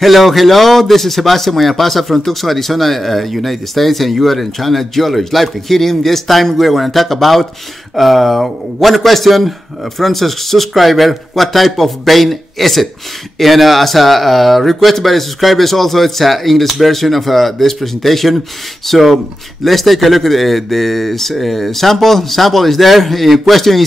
Hello, hello. This is Sebastian Moyapasa from Tucson, Arizona, uh, United States, and you are in China Geology Life and Healing. This time we're going to talk about uh, one question from a subscriber: What type of vein is it? And uh, as a uh, request by the subscribers, also it's an English version of uh, this presentation. So let's take a look at the, the uh, sample. Sample is there. In question, it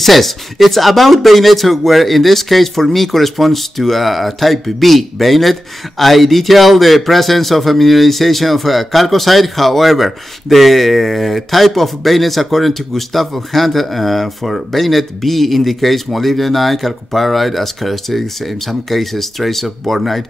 says it's about veinlet, where in this case for me corresponds to a type B veinlet. I detail the presence of a mineralization of a chalcocite. However, the type of veinlets according to Gustafson Hunt uh, for veinlet B indicates molybdenite, chalcopyrite as characteristics, in some cases trace of bornite,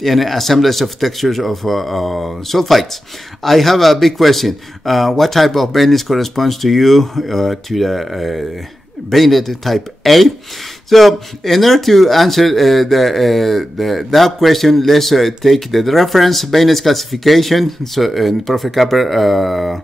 and assemblage of textures of uh, uh, sulfides. I have a big question. Uh, what type of veinlet corresponds to you, uh, to the veinlet type A? So, in order to answer uh, the, uh, the, that question, let's uh, take the reference veinlet classification. So, in porphyry copper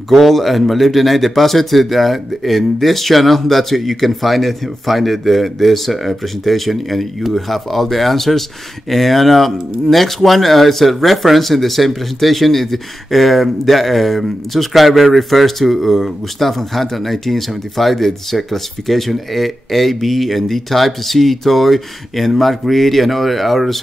gold and molybdenite deposit uh, in this channel that you can find it find it uh, this uh, presentation and you have all the answers. And um, next one uh, is a reference in the same presentation. It, um, the um, subscriber refers to uh, Gustafson and Hunt 1975 it's a classification a, a B and D type Sillitoe and Mark Reed and other others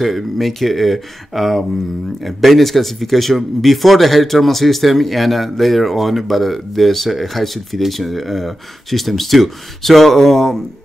uh, make a, um, a classification before the hydrothermal system and later on on, but uh, there's uh, high sulfidation uh, systems too. So. Um,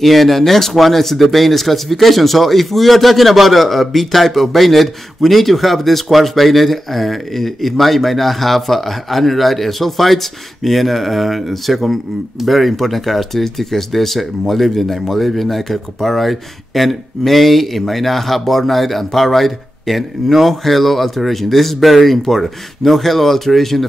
and the next one is the veinlet classification. So if we are talking about a, a B type of veinlet, we need to have this quartz veinlet. Uh, it, it, might, might not have uh, and sulfides. And uh, second very important characteristic is this molybdenite, molybdenite chalcopyrite, and may, it might not have bornite and pyrite and no halo alteration. This is very important. No halo alteration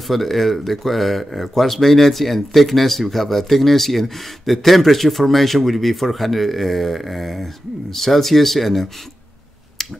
for the, uh, the uh, uh quartz veinlets and thickness. You have a thickness and the temperature formation will be 400 uh, uh, Celsius and uh,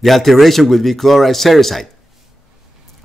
the alteration will be chlorite sericite.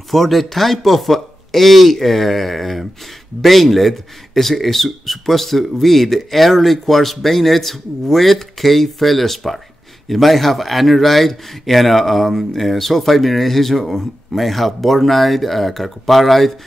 For the type of a uh, veinlet is, supposed to be the early quartz veinlets with K feldspar. It might have anhydrite and uh, um, uh, sulfide mineralization may have bornite, uh.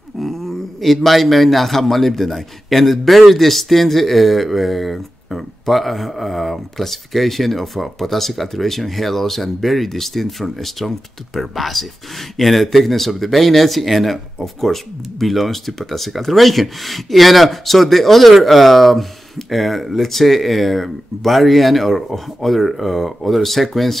Mm, it might, may not have molybdenite. And a very distinct uh, uh, uh, uh, classification of potassic alteration halos and very distinct from strong to pervasive. And the thickness of the veinlets and of course belongs to potassic alteration. And so the other uh, let's say a variant or, other uh, other sequence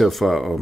of uh,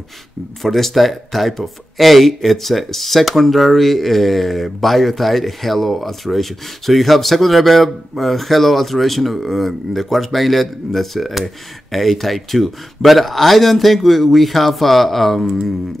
for this type of A, it's a secondary uh, biotite halo alteration. So you have secondary uh, halo alteration in the quartz veinlet, that's a, a, type 2. But I don't think we, we have um,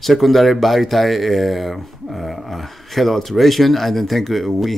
secondary biotite halo alteration. I don't think we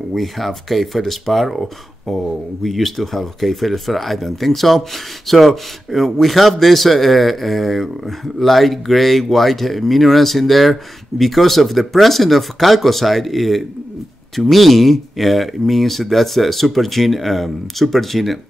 we have K feldspar or or we used to have K feldspar. I don't think so. So uh, we have this uh, uh, light gray white minerals in there because of the presence of chalcocite. Uh, to me, uh, means that's a supergene um, supergene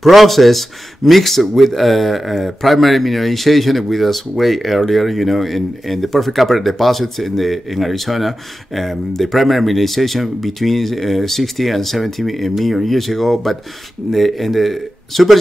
process mixed with uh, uh, primary mineralization with us way earlier, you know, in, in the porphyry copper deposits in the in Arizona, um, the primary mineralization between uh, 60 and 70 million years ago, but the, in the super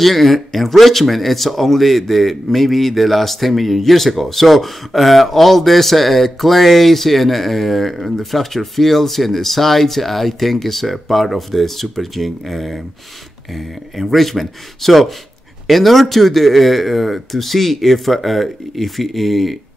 enrichment it's only the maybe the last 10 million years ago. So uh, all this uh, clays and, uh, and, the fracture fields and the sites i think is part of the supergene um, uh, enrichment. So in order to uh, uh, to see if if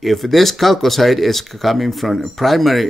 if this chalcocite is coming from primary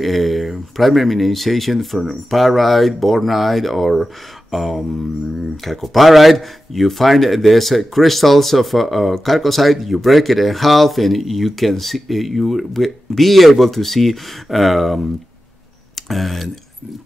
uh, primary mineralization from pyrite, bornite, or um, chalcopyrite, you find these uh, crystals of uh, uh, chalcocite. You break it in half, and you can see you be able to see. Um,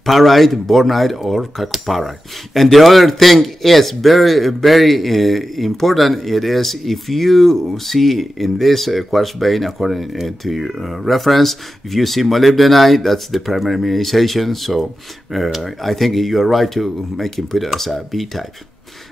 pyrite, bornite, or chalcopyrite. And the other thing is very, very uh, important. It is if you see in this uh, quartz vein, according uh, to your uh, reference, if you see molybdenite, that's the primary mineralization. So uh, I think you are right to make him put it as a B type.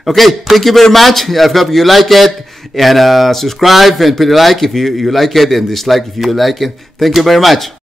Okay, thank you very much. I hope you like it. And uh, subscribe and put a like if you, you like it and dislike if you like it. Thank you very much.